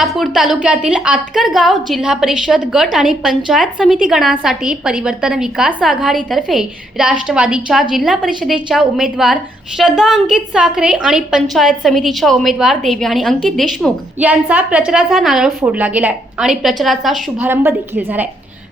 खालापूर तालुक्यातील आतकर गाव जिल्हा परिषद गट आणि पंचायत समिती गणासाठी परिवर्तन विकास आघाडीतर्फे राष्ट्रवादीच्या जिल्हा परिषदेच्या उमेदवार श्रद्धा अंकित साखरे आणि पंचायत समितीच्या उमेदवार देवयानी अंकित देशमुख यांचा प्रचाराचा नारळ फोडला गेलाय आणि प्रचाराचा शुभारंभ देखील झालाय.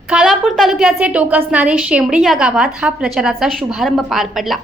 खालापूर तालुक्याचे टोक असणारे शेंबडी या गावात हा प्रचाराचा शुभारंभ पार पडला.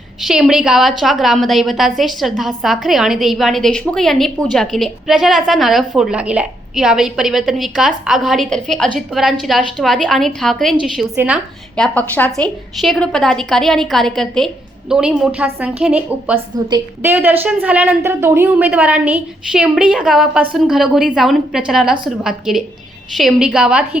शेंबळी गावाच्या ग्रामदैवताचे श्रद्धा साखरे आणि देवानी देशमुख यांनी पूजा केली. प्रचाराचा नारळ फोडला गेलाय. यावेळी परिवर्तन विकास आघाडीतर्फे अजित पवारांची राष्ट्रवादी आणि ठाकरेंची शिवसेना या पक्षाचे शेकडो पदाधिकारी आणि कार्यकर्ते दोन्ही मोठ्या संख्येने उपस्थित होते. देवदर्शन झाल्यानंतर दोन्ही उमेदवारांनी शेंबडी या गावापासून घरोघरी जाऊन प्रचाराला सुरुवात केली. शेंबडी गावात ही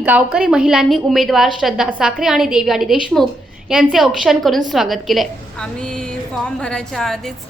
गावकरी महिलांनी उमेदवार श्रद्धा साखरे आणि देवयानी देशमुख यांचे औक्षण करून स्वागत केले आम्ही फॉर्म भरायच्या आधीच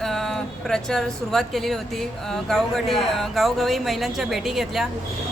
प्रचार सुरुवात केलेली होती. गावगडी गावोगाडी गावोगावी महिलांच्या भेटी घेतल्या.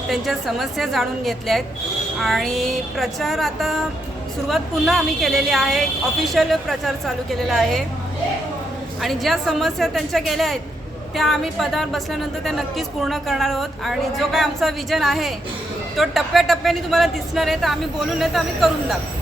त्यांच्या समस्या जाणून घेतल्या आहेत. आणि प्रचार आता सुरुवात पुन्हा आम्ही केलेली आहे. ऑफिशियल प्रचार चालू केलेला आहे. आणि ज्या समस्या त्यांच्या गेल्या आहेत त्या आम्ही पदावर बसल्यानंतर त्या नक्कीच पूर्ण करणार आहोत. आणि जो काय आमचा विजन आहे तो टप्प्याटप्प्याने तुम्हाला दिसणार आहे. तर आम्ही बोलून नाही तर आम्ही करून दाखवू.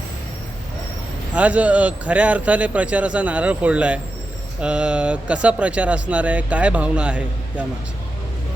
आज खऱ्या अर्थाने प्रचाराचा नारळ फोडला आहे कसा प्रचार असणार आहे? काय भावना आहे त्यामागची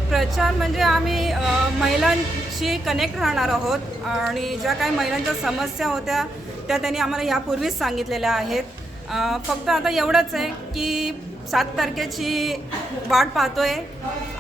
प्रचार म्हणजे आम्ही महिलांशी कनेक्ट राहणार आहोत आणि ज्या काही महिलांच्या समस्या होत्या त्या त्यांनी आम्हाला यापूर्वीच सांगितलेल्या आहेत. फक्त आता एवढंच आहे की सात तारखेची वाट पाहतोय.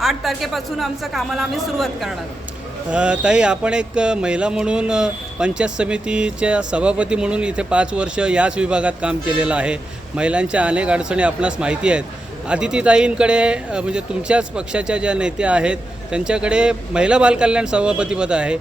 आठ तारखेपासून आमचं कामाला आम्ही सुरुवात करणार आहोत. ताई आपण एक महिला म्हणून पंचायत समितीच्या सभापती म्हणून इथे पाच वर्ष याच विभागात काम केलेलं आहे. महिलांच्या अनेक अडचणी आपणास माहिती आहेत. आदितीताईंकडे म्हणजे तुमच्याच पक्षाच्या ज्या नेत्या आहेत त्यांच्याकडे महिला बालकल्याण सभापतीपद आहे.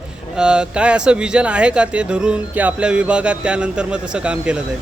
काय असं विजन आहे का ते धरून की आपल्या विभागात त्यानंतर मग तसं काम केलं जाईल?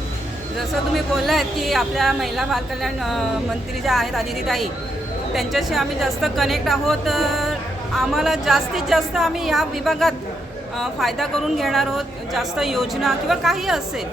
जसं तुम्ही बोलला आहेत की आपल्या महिला बालकल्याण मंत्री ज्या आहेत आदितीताई त्यांच्याशी आम्ही जास्त कनेक्ट आहोत आम्हाला जास्तीत जास्त आम्ही या विभागात फायदा करून घेणार आहोत जास्त योजना किंवा काही असेल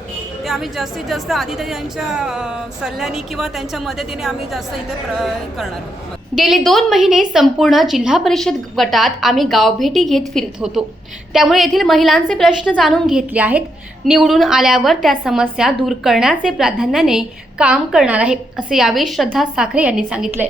ते आम्ही जास्तीत जास्त आदिताई यांच्या सल्ल्याने किंवा त्यांच्या मदतीने आम्ही जास्त इथे प्र करणार आहोत. गेले दोन महिने संपूर्ण जिल्हा परिषद गटात आम्ही गावभेटी घेत फिरत होतो. त्यामुळे येथील महिलांचे प्रश्न जाणून घेतले आहेत. निवडून आल्यावर त्या समस्या दूर करण्याचे प्राधान्याने काम करणार आहे असे यावेळी श्रद्धा साखरे यांनी सांगितले